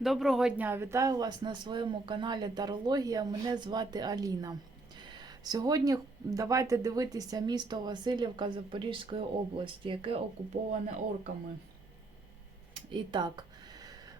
Доброго дня! Вітаю вас на своєму каналі Тарологія. Мене звати Аліна. Сьогодні давайте дивитися місто Васильівка Запорізької області, яке окуповане орками. І так,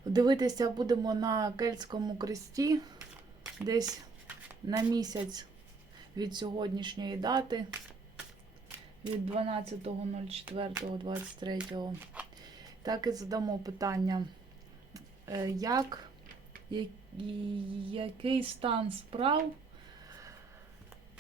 дивитися будемо на Кельтському кресті десь на місяць від сьогоднішньої дати, від 12.04.23. Так і задамо питання. Е, як, який стан справ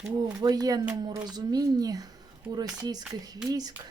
у воєнному розумінні у російських військ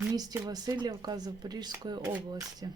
в місті Васильівка Запорізької області.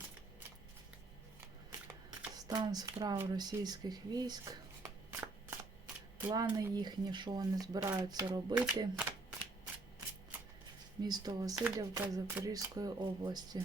Стан справ російських військ, плани їхні, що вони збираються робити. Місто Васильівка Запорізької області.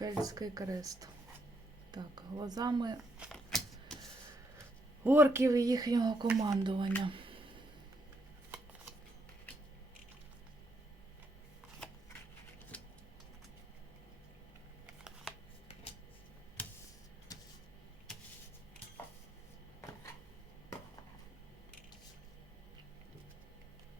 Кельтський крест. Так, глазами орків і їхнього командування.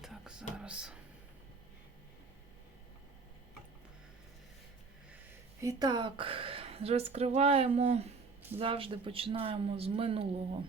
Так, зараз. І так, розкриваємо, завжди починаємо з минулого,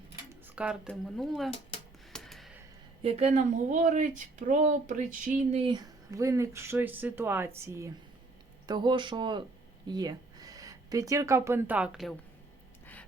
з карти минуле, яке нам говорить про причини виникшої ситуації, того, що є. П'ятірка пентаклів.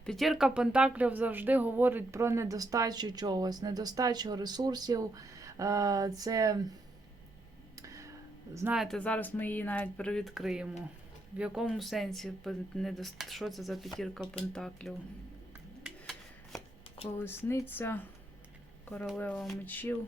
П'ятірка пентаклів завжди говорить про недостачу чогось, недостачу ресурсів. Е, Це, знаєте, зараз ми її навіть перевідкриємо. В якому сенсі що це за п'ятірка пентаклів? Колесниця, королева мечів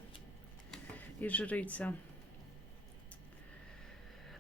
і жриця.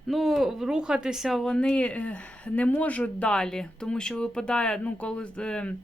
Ну, рухатися вони е, не можуть далі, тому що випадає, ну, коли е,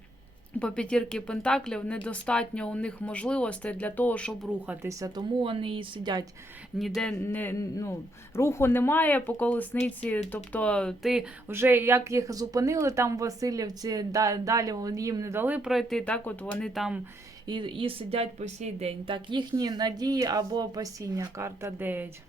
по п'ятірки пентаклів недостатньо у них можливостей для того, щоб рухатися. Тому вони і сидять ніде не ну, руху немає по колесниці. Тобто, ти вже як їх зупинили там в Васильівці, далі їм не дали пройти, так от вони там і, і сидять по сій день. Так, їхні надії або опасіння, карта 9.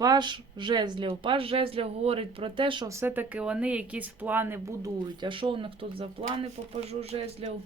Паш жезлів. Паш жезлів говорить про те, що все-таки вони якісь плани будують. А що у них тут за плани по пажу жезлів?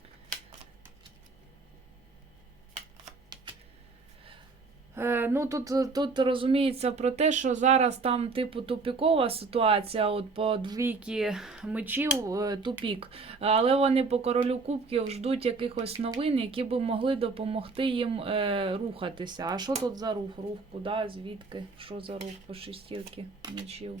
Ну, тут, тут розуміється про те, що зараз там, типу, тупікова ситуація, от по двійки мечів е, тупік. Але вони по королю кубків ждуть якихось новин, які би могли допомогти їм е, рухатися. А що тут за рух? Рух куди? Звідки? Що за рух по шестірки мечів?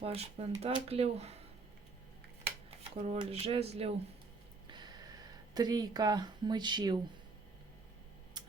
Паш Пентаклів, король жезлів, трійка мечів.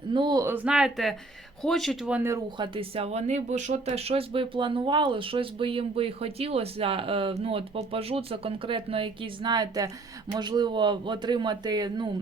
Ну, знаєте, хочуть вони рухатися, вони би що щось би планували, щось би їм би і хотілося. Е, Ну, от по пажу це конкретно якісь, знаєте, можливо, отримати ну,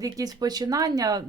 якісь починання,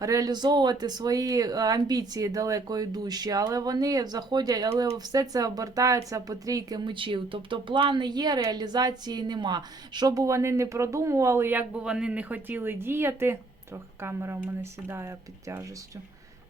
реалізовувати свої амбіції далеко йдущі, але вони заходять, але все це обертається по трійки мечів. Тобто плани є, реалізації нема. Що би вони не продумували, як би вони не хотіли діяти. Трохи камера в мене сідає під тяжестю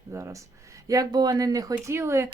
зараз. Як би вони не хотіли,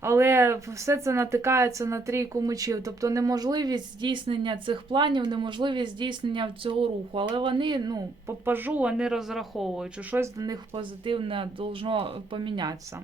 але все це натикається на трійку мечів. Тобто неможливість здійснення цих планів, неможливість здійснення цього руху. Але вони, ну, по пажу вони розраховують, що щось до них позитивне должно помінятися.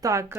Так.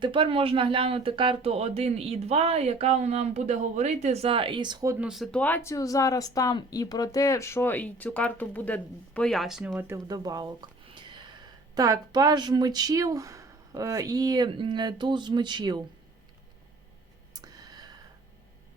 Тепер можна глянути карту 1 і 2, яка нам буде говорити за ісходну ситуацію зараз там, і про те, що і цю карту буде пояснювати вдобавок. Так, паж мечів е, і туз мечів.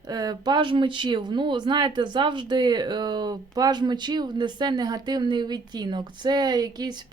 Е, Паж мечів. Ну, знаєте, завжди е, паж мечів несе негативний відтінок. Це якісь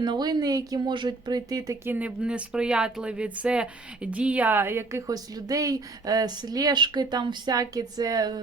новини, які можуть прийти, такі не- несприятливі. Це дія якихось людей, е, слежки там всякі. Це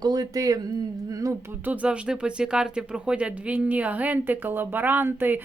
коли ти ну, тут завжди по цій карті приходять двійні агенти, колаборанти.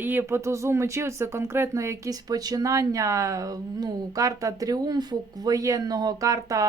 І по тузу мечів це конкретно якісь починання. Ну, карта тріумфу воєнного, карта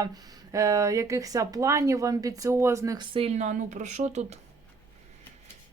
е, якихось планів амбіціозних сильно. Ну, про що тут?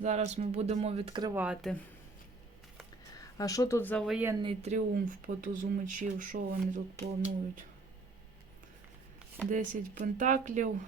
Зараз ми будемо відкривати. А що тут за воєнний тріумф по тузу мечів? Що вони тут планують? 10 пентаклів,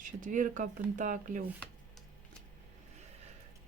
четвірка пентаклів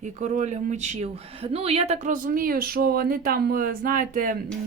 і король мечів. Ну, я так розумію, що вони там, е, знаєте,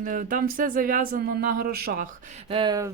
е, там все зав'язано на грошах. Е,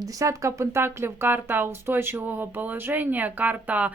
Десятка пентаклів, карта устойчивого положення, карта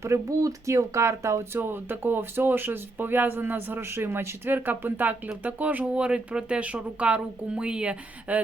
прибутків, карта оцього такого всього, що пов'язано з грошима. Четвірка пентаклів також говорить про те, що рука руку миє.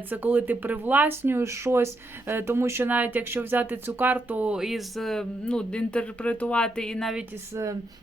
Це коли ти привласнюєш щось. Тому що навіть якщо взяти цю карту із ну, інтерпретувати і навіть із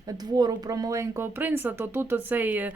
е, твору про маленького принца, то тут оцей. е,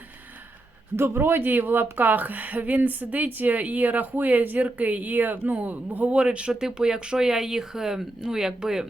Добродій в лапках він сидить і рахує зірки, і ну, говорить, що типу, якщо я їх, е, ну якби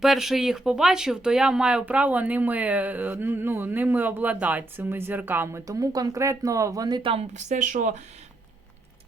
перше їх побачив, то я маю право ними, е, ну, ними обладати цими зірками. Тому конкретно вони там все, що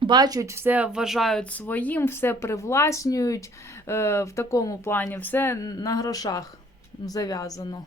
бачать, все вважають своїм, все привласнюють е, в такому плані, все на грошах зав'язано.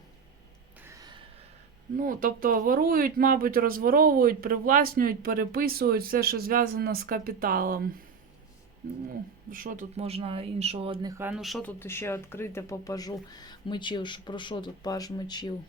Ну, тобто ворують, мабуть, розворовують, привласнюють, переписують все, що зв'язано з капіталом. Ну, що тут можна іншого? А ну що тут ще відкрити по пажу мечів? Про що тут паж мечів?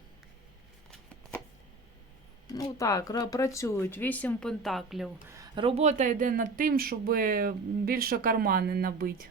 Ну так, працюють, вісім пентаклів. Робота йде над тим, щоб більше кармани набити.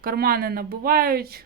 Кармани набувають.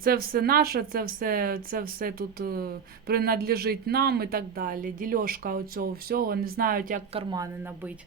Це все наше, це все, це все тут е, принадлежить нам і так далі. Дільошка оцього всього не знають, як кармани набити.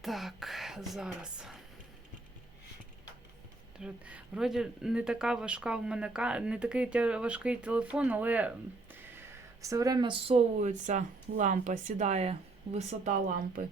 Так, зараз. Вроді не така важка в мене не такий важкий телефон, але все время зсовується лампа, сідає висота лампи.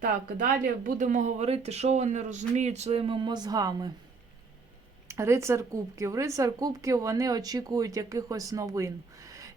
Так, далі будемо говорити, що вони розуміють своїми мозгами. Рицар Кубків. Рицар Кубків вони очікують якихось новин.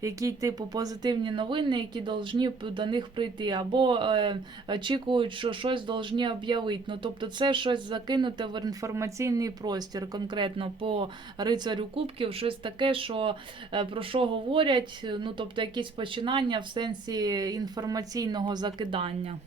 Які, типу, позитивні новини, які должні до них прийти, або е, очікують, що щось должні об'явити. Ну, тобто, це щось закинуте в інформаційний простір, конкретно по рицарю Кубків, щось таке, що е, про що говорять, ну, тобто, якісь починання в сенсі інформаційного закидання.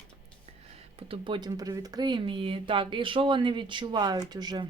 Потім привідкриємо її. Так, і що вони відчувають уже?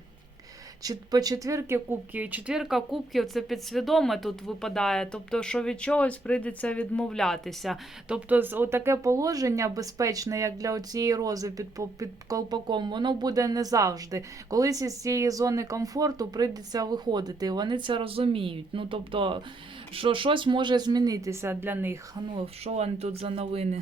По четвірки кубків. Четвірка кубків це підсвідоме тут випадає, тобто, що від чогось прийдеться відмовлятися. Тобто, отаке положення безпечне, як для цієї рози під, під колпаком, воно буде не завжди. Колись із цієї зони комфорту прийдеться виходити, вони це розуміють. Ну, тобто, що щось може змінитися для них. Ну, що вони тут за новини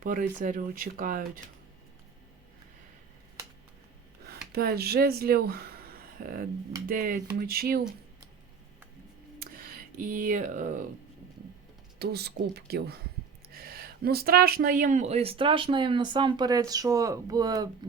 по рицарю чекають? П'ять жезлів. 9 мечів і е, туз кубків. Ну, страшно їм, страшно їм насамперед, що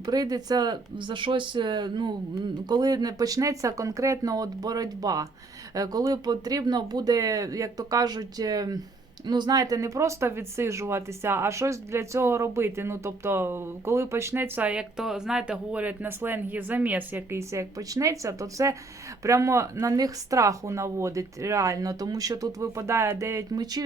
прийдеться за щось, е, ну, коли не почнеться конкретно от боротьба. Е, Коли потрібно буде, як то кажуть, е, ну, знаєте, не просто відсиджуватися, а щось для цього робити. Ну, тобто, коли почнеться, як то, знаєте, говорять на сленгі заміс якийсь, як почнеться, то це прямо на них страху наводить реально, тому що тут випадає 9 мечів,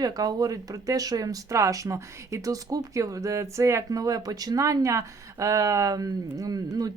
яка говорить про те, що їм страшно. І тут з кубків е, це як нове починання. Е, ну,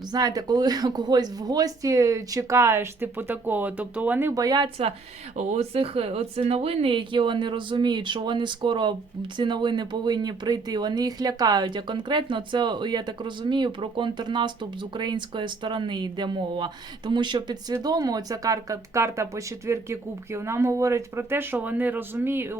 знаєте, коли когось в гості чекаєш, типу такого. Тобто вони бояться оцих оці новини, які вони розуміють, що вони скоро ці новини повинні прийти. Вони їх лякають. А конкретно це я так розумію про контрнаступ з української сторони йде мова. Тому що підсвідомо ця карта, карта по четвірки кубків нам говорить про те, що вони розуміють,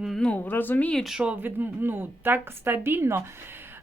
ну, розуміють, що від ну так стабільно.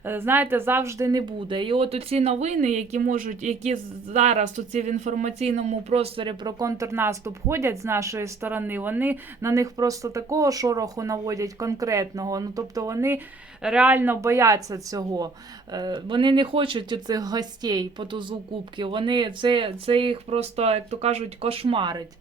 Е, знаєте, завжди не буде. І от ці новини, які можуть, які зараз у в інформаційному просторі про контрнаступ ходять з нашої сторони, вони на них просто такого шороху наводять конкретного. Ну тобто вони реально бояться цього. Е, Вони не хочуть у цих гостей по тузу кубків. Вони це, це їх просто, як то кажуть, кошмарить.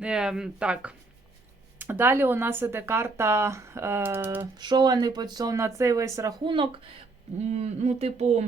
Е, так. Далі у нас іде карта, е, вони по цьому на цей весь рахунок. Ну, типу,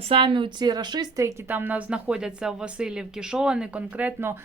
самі ці рашисти, які там знаходяться в Васильівці, що вони конкретно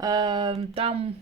е, там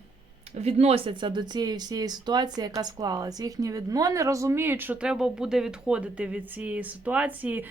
відносяться до цієї всієї ситуації, яка склалась. Їхні від... ну, вони розуміють, що треба буде відходити від цієї ситуації.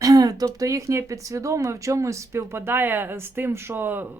Тобто їхнє підсвідоме в чомусь співпадає з тим, що,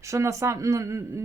що на сам, ну,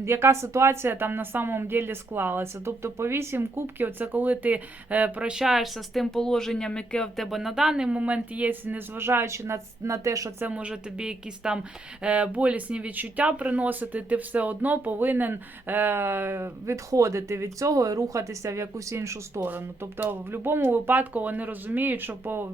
яка ситуація там на самом ділі склалася. Тобто по вісім кубків це коли ти е, прощаєшся з тим положенням, яке в тебе на даний момент є, незважаючи на, на те, що це може тобі якісь там е, болісні відчуття приносити, ти все одно повинен е, відходити від цього і рухатися в якусь іншу сторону. Тобто, в будь-якому випадку вони розуміють, що по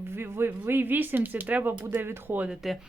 вісімці треба буде відходити.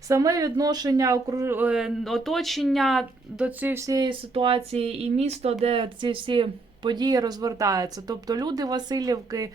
Саме відношення е, оточення до цієї всієї ситуації і місто, де ці всі події розвертаються. Тобто люди Васильівки,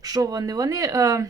що вони? Вони е,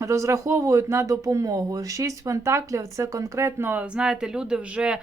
розраховують на допомогу. Шість пентаклів це конкретно, знаєте, люди вже. е,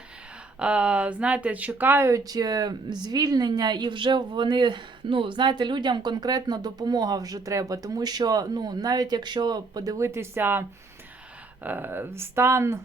Знаєте, чекають е, звільнення, і вже вони, ну, знаєте, людям конкретно допомога вже треба. Тому що, ну, навіть якщо подивитися стан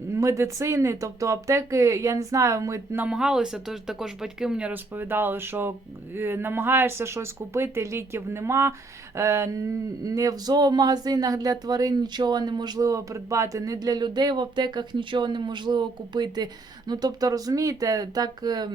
медицини, тобто аптеки, я не знаю, ми намагалися, тож також батьки мені розповідали, що е, намагаєшся щось купити, ліків нема. е, Не в зоомагазинах для тварин нічого неможливо придбати, не для людей в аптеках нічого неможливо купити. Ну тобто, розумієте, так, е,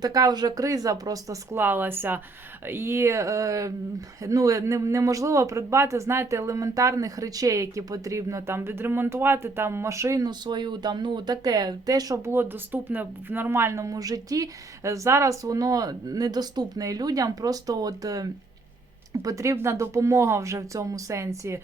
така вже криза просто склалася. І е, ну, не- неможливо придбати, знаєте, елементарних речей, які потрібно там відремонтувати там машину свою, там ну таке, те, що було доступне в нормальному житті, е, зараз воно недоступне людям. Просто от. е, Потрібна допомога вже в цьому сенсі.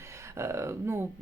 Ну,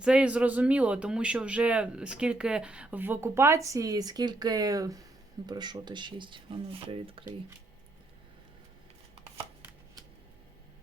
це і зрозуміло, тому що вже скільки в окупації, скільки. Про що то шість? А ну, вже відкрий.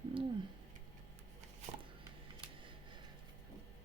Ну.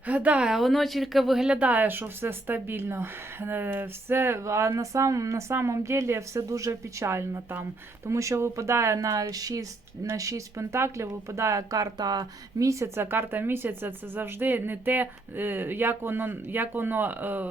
Да, воно тільки виглядає, що все стабільно. Е, Все, а на, сам, на самом деле все дуже печально там. Тому що випадає на 6, на 6 пентаклів, випадає карта місяця. Карта місяця це завжди не те, е, як воно, як воно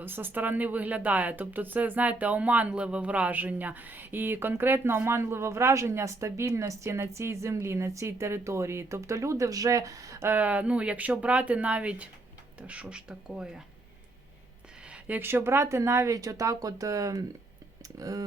е, со сторони виглядає. Тобто це, знаєте, оманливе враження. І конкретно оманливе враження стабільності на цій землі, на цій території. Тобто люди вже, ну, якщо брати навіть. Та що ж таке? Якщо брати навіть отак, от, е,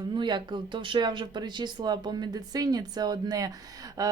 ну як, то, що я вже перечислила по медицині, це одне. Е,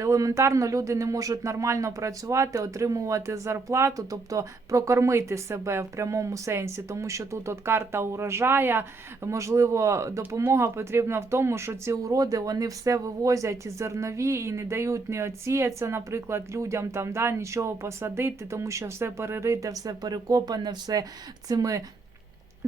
Елементарно люди не можуть нормально працювати, отримувати зарплату, тобто прокормити себе в прямому сенсі, тому що тут от карта урожая, можливо, допомога потрібна в тому, що ці уроди вони все вивозять зернові і не дають не оціяться, наприклад, людям там да, нічого посадити, тому що все перерите, все перекопане, все цими.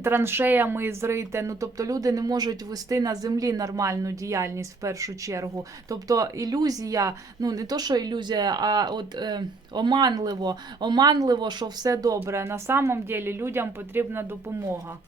Траншеями зрите, ну тобто люди не можуть вести на землі нормальну діяльність в першу чергу. Тобто ілюзія, ну не то, що ілюзія, а от е, оманливо, оманливо, що все добре. На самом ділі людям потрібна допомога.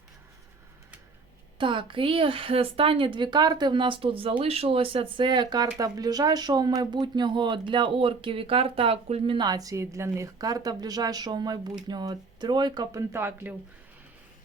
Так, і останні дві карти в нас тут залишилося. Це карта ближайшого майбутнього для орків і карта кульмінації для них. Карта ближайшого майбутнього. Тройка пентаклів.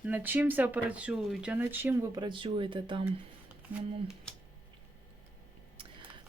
Над чимся працюють, а над чим ви працюєте там?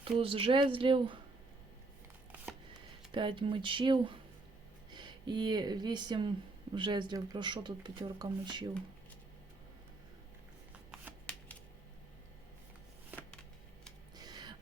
Туз жезлів, 5 мечів і 8 жезлів. Про що тут п'ятерка мечів?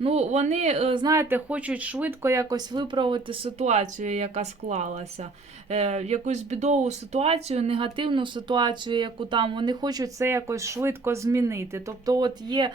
Ну, вони, е, знаєте, хочуть швидко якось виправити ситуацію, яка склалася. Е, якусь бідову ситуацію, негативну ситуацію, яку там вони хочуть це якось швидко змінити. Тобто, от є, е,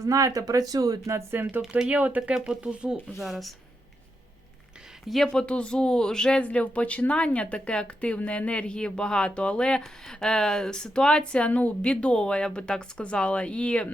знаєте, працюють над цим. Тобто є отаке по тузу зараз. є по тузу жезлів починання, таке активне, енергії багато, але е, ситуація ну, бідова, я би так сказала. І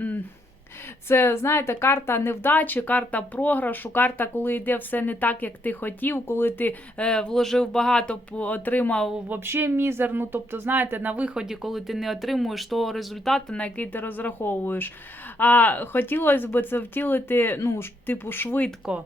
це, знаєте, карта невдачі, карта програшу, карта, коли йде все не так, як ти хотів, коли ти е, вложив багато, отримав взагалі мізер. Ну, тобто, знаєте, на виході, коли ти не отримуєш того результату, на який ти розраховуєш. А хотілося б це втілити, ну, типу, швидко.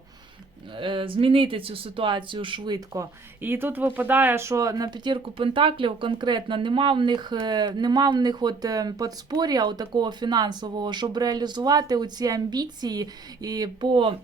Е, Змінити цю ситуацію швидко. І тут випадає, що на п'ятірку пентаклів конкретно нема в них, е, нема в них от е, подспор'я такого фінансового, щоб реалізувати ці амбіції і по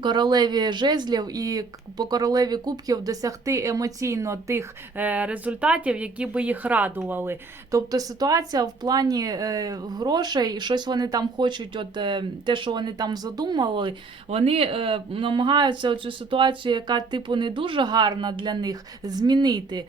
королеві жезлів і по королеві кубків досягти емоційно тих е, результатів, які би їх радували. Тобто ситуація в плані е, грошей, щось вони там хочуть, от е, те, що вони там задумали, вони намагаються цю ситуацію, яка типу не дуже гарна для них, змінити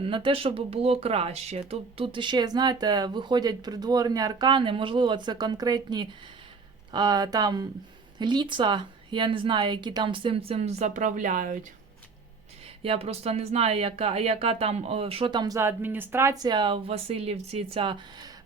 на те, щоб було краще. Тут, тут ще, знаєте, виходять придворні аркани, можливо, це конкретні там ліца, я не знаю, які там всім цим заправляють. Я просто не знаю, яка, яка там, що там за адміністрація в Васильівці, ця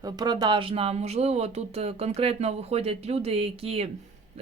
е, продажна. Можливо, тут е, конкретно виходять люди, які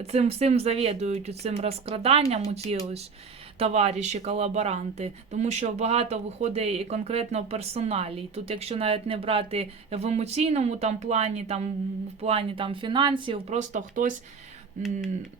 цим всім завідують, цим розкраданням, у ці ось товариші, колаборанти, тому що багато виходить і конкретно персоналій. Тут, якщо навіть не брати в емоційному там плані, там в плані там фінансів, просто хтось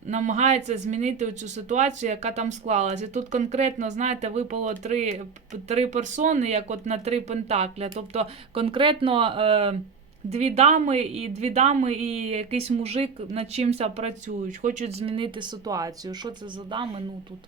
намагається змінити цю ситуацію, яка там склалася. Тут конкретно, знаєте, випало три, три персони, як от на три пентакля. Тобто конкретно. Е, Дві дами і дві дами, і якийсь мужик над чимся працюють, хочуть змінити ситуацію. Що це за дами? Ну тут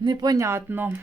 непонятно.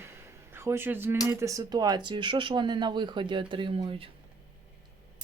Хочуть змінити ситуацію. Що ж вони на виході отримують?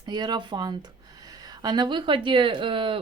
Єрафант. А на виході е,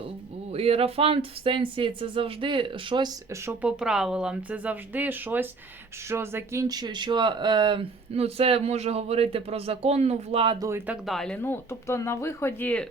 іерофант в сенсі це завжди щось, що по правилам. Це завжди щось, що закінчує, що е, ну, це може говорити про законну владу і так далі. Ну, тобто на виході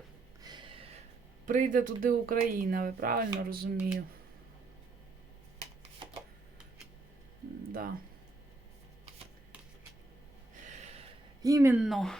прийде туди Україна, ви правильно розумію? Да. Іменно,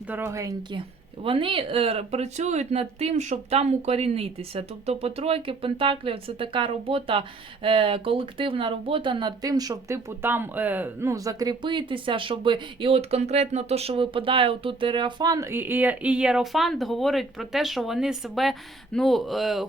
дорогенькі. Вони е, працюють над тим, щоб там укорінитися. Тобто, по тройки пентаклів це така робота, е, колективна робота над тим, щоб типу там е, ну, закріпитися, щоб і от конкретно то, що випадає тут Іерофан, і, і, і Єрофант говорить про те, що вони себе ну,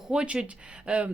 хочуть. Е,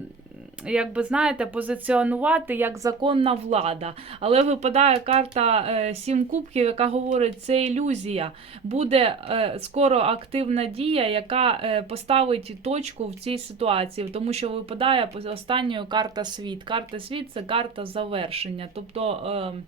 Якби знаєте, позиціонувати як законна влада. Але випадає карта Сім кубків, яка говорить, це ілюзія. Буде скоро активна дія, яка е, поставить точку в цій ситуації, тому що випадає останньою карта світ. Карта світ це карта завершення. Тобто. Е,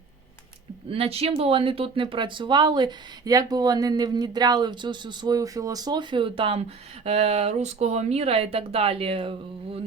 над чим би вони тут не працювали, як би вони не внідряли в цю всю свою філософію там е, руського міра і так далі,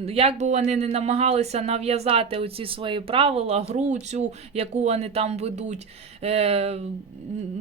як би вони не намагалися нав'язати оці свої правила, гру цю, яку вони там ведуть, е,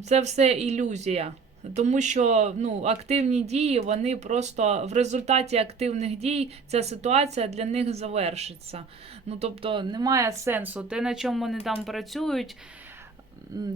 це все ілюзія. Тому що ну, активні дії, вони просто в результаті активних дій ця ситуація для них завершиться. Ну тобто немає сенсу. Те, на чому вони там працюють,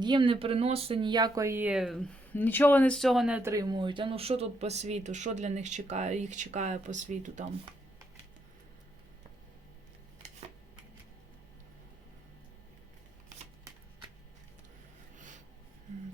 їм не приносить ніякої. Нічого вони з цього не отримують. А ну що тут по світу? Що для них чекає, їх чекає по світу там?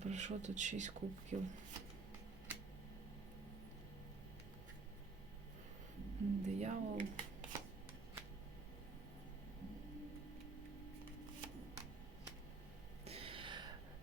Про тут шість кубків? Диявол.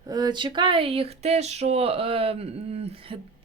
Е, Чекає їх те, що е,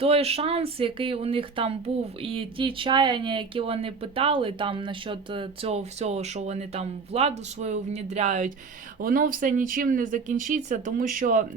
той шанс, який у них там був, і ті чаяння, які вони питали там насчет е, цього всього, що вони там владу свою внідряють, воно все нічим не закінчиться, тому що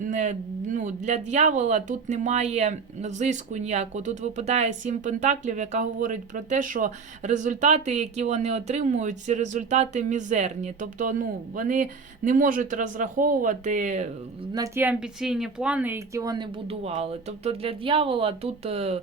ну, для дьявола тут немає зиску ніякого. Тут випадає сім пентаклів, яка говорить про те, що результати, які вони отримують, ці результати мізерні. Тобто, ну, вони не можуть розраховувати на ті амбіційні плани, які вони будували. Тобто для дьявола тут е,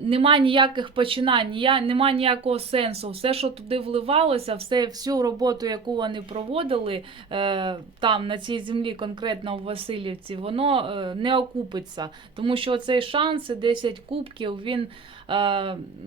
Нема ніяких починань, нія- нема ніякого сенсу. Все, що туди вливалося, все, всю роботу, яку вони проводили е, там, на цій землі, конкретно в Васильівці, воно е, не окупиться. Тому що цей шанс, 10 кубків, він,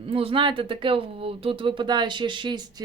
ну, знаєте, таке тут випадає ще 6.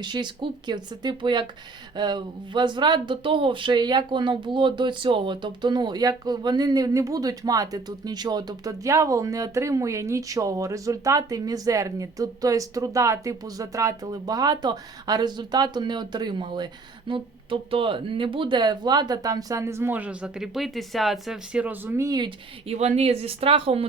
Шість кубків, це типу як е, возврат до того, що як воно було до цього. Тобто, ну як вони не, не будуть мати тут нічого. Тобто дьявол не отримує нічого. Результати мізерні. Тут тобто, труда, типу, затратили багато, а результату не отримали. Ну тобто не буде влада там ця не зможе закріпитися. Це всі розуміють, і вони зі страхом у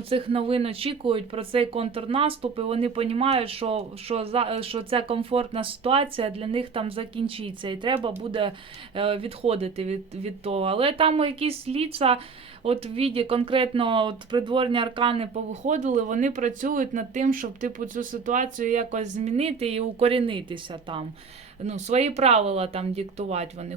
цих новин очікують про цей контрнаступ. І вони розуміють, що, що, що ця комфортна ситуація для них там закінчиться, і треба буде е, відходити від, від того. Але там якісь ліца. От в віді конкретно от придворні аркани повиходили, вони працюють над тим, щоб типу цю ситуацію якось змінити і укорінитися там. Ну, свої правила там диктувати вони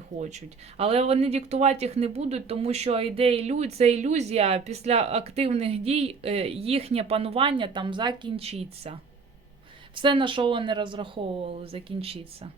хочуть. Але вони диктувати їх не будуть, тому що йде ілю... це ілюзія. Після активних дій е, їхнє панування там закінчиться. Все, на що вони розраховували, закінчиться.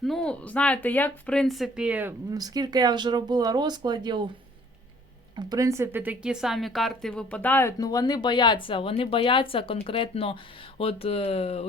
Ну, знаєте, як в принципі, скільки я вже робила розкладів. В принципі, такі самі карти випадають. Ну, вони бояться, вони бояться конкретно от, е,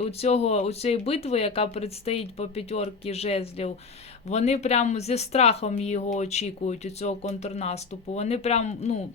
у, цього, у цієї битви, яка предстоїть по п'ятерці жезлів. Вони прям зі страхом його очікують у цього контрнаступу. Вони прям, ну.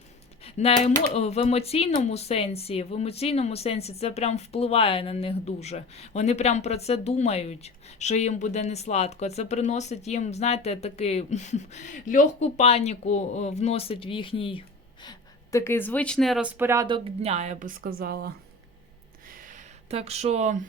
На емо... в емоційному сенсі, в емоційному сенсі це прям впливає на них дуже. Вони прям про це думають, що їм буде несладко. Це приносить їм, знаєте, такий легку паніку е, вносить в їхній такий звичний розпорядок дня, я би сказала. Так що,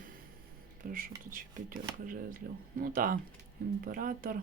що тут ще п'ятерка жезлів? Ну так, імператор.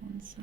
Сонце.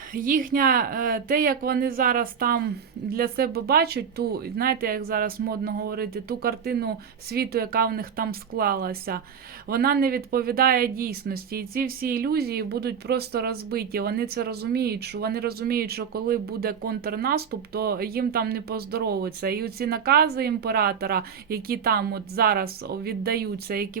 Їхня, е, те, як вони зараз там для себе бачать, ту, знаєте, як зараз модно говорити, ту картину світу, яка в них там склалася, вона не відповідає дійсності. І ці всі ілюзії будуть просто розбиті. Вони це розуміють, що вони розуміють, що коли буде контрнаступ, то їм там не поздоровиться. І ці накази імператора, які там от зараз віддаються, які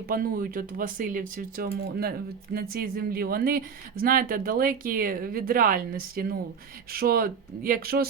панують от Васильівці в цьому на, на цій землі, вони, знаєте, далекі від реальності. Ну, що якщо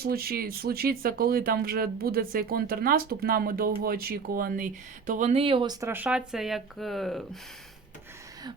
случиться, коли там вже буде цей контрнаступ, нами довгоочікуваний, то вони його страшаться як е,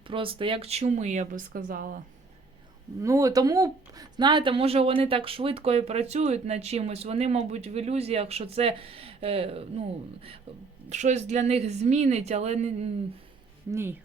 просто як чуми, я би сказала. Ну, тому, знаєте, може вони так швидко і працюють над чимось. Вони, мабуть, в ілюзіях, що це е, ну, щось для них змінить, але ні.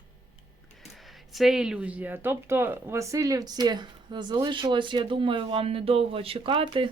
Це ілюзія. Тобто, Васильівці залишилось, я думаю, вам недовго чекати.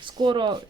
Скоро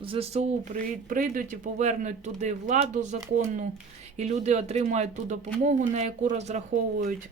ЗСУ прийдуть і повернуть туди владу законну, і люди отримають ту допомогу, на яку розраховують.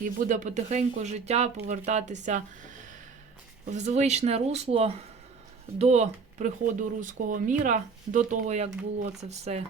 І буде потихеньку життя повертатися в звичне русло до приходу руського міра, до того, як було це все.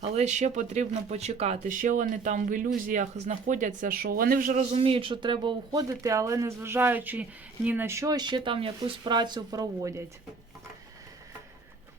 Але ще потрібно почекати. Ще вони там в ілюзіях знаходяться, що вони вже розуміють, що треба уходити, але незважаючи ні на що, ще там якусь працю проводять.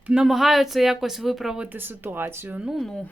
Намагаються якось виправити ситуацію. Ну ну.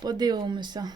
Подивимося,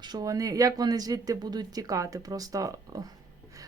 що вони, як вони звідти будуть тікати. Просто е,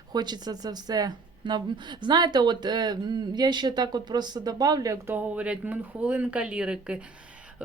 хочеться це все. На- Знаєте, от е, я ще так от просто добавлю, як то говорять, хвилинка лірики.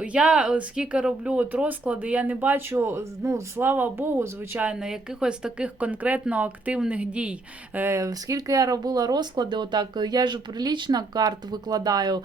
Я е, скільки роблю от розклади, я не бачу, ну слава Богу, звичайно, якихось таких конкретно активних дій. Е, скільки я робила розклади, отак я ж прилічно карт викладаю,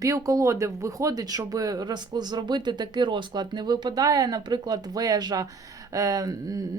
пів колоди виходить, щоб розкл- зробити такий розклад. Не випадає, наприклад, вежа. Е,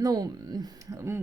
ну,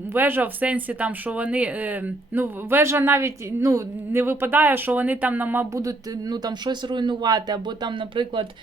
вежа в сенсі там, що вони. Е, ну, вежа навіть ну, не випадає, що вони там будуть ну, там, щось руйнувати, або там, наприклад.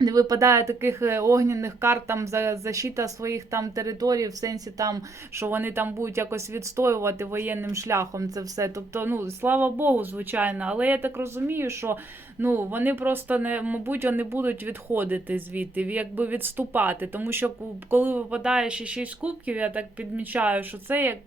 не випадає таких е, огняних карт там за защита своїх там територій, в сенсі там, що вони там будуть якось відстоювати воєнним шляхом це все. Тобто, ну слава Богу, звичайно, але я так розумію, що ну вони просто не, мабуть, вони будуть відходити звідти, якби відступати. Тому що коли випадає ще шість кубків, я так підмічаю, що це як,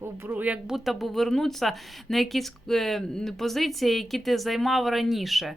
як будто би вернуться на якісь е, позиції, які ти займав раніше.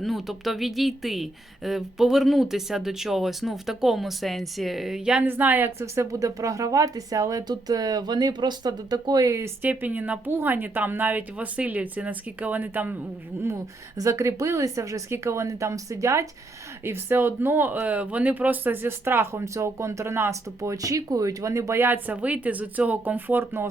Ну, тобто відійти, е, повернутися до чогось, ну, в такому сенсі. Я не знаю, як це все буде програватися, але тут е, вони просто до такої степені напугані, там навіть Васильівці, наскільки вони там ну, закріпилися вже, скільки вони там сидять, і все одно е, вони просто зі страхом цього контрнаступу очікують, вони бояться вийти з цього комфортного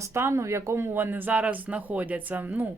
стану, в якому вони зараз знаходяться. Ну,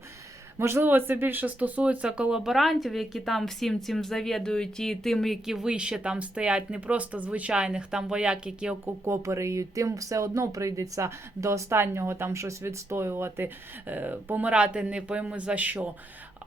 Можливо, це більше стосується колаборантів, які там всім цим завідують, і тим, які вище там стоять, не просто звичайних там вояк, які окопи риють. Тим все одно прийдеться до останнього там щось відстоювати, е, помирати не пойми за що.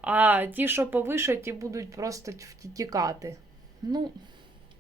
А ті, що повише, ті будуть просто ті- тікати. Ну.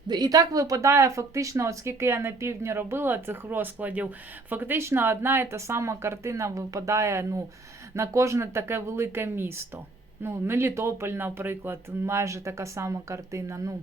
І так випадає фактично, от скільки я на півдні робила цих розкладів, фактично одна і та сама картина випадає ну, на кожне таке велике місто. Ну, Мелітополь, наприклад, майже така сама картина. Ну,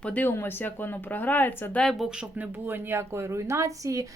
подивимось, як воно програється. Дай Бог, щоб не було ніякої руйнації,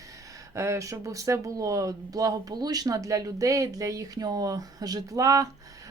щоб все було благополучно для людей, для їхнього житла,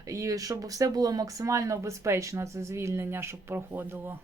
і щоб все було максимально безпечно, це звільнення, щоб проходило.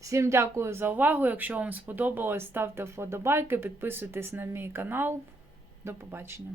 Всім дякую за увагу. Якщо вам сподобалось, ставте вподобайки, підписуйтесь на мій канал. До побачення.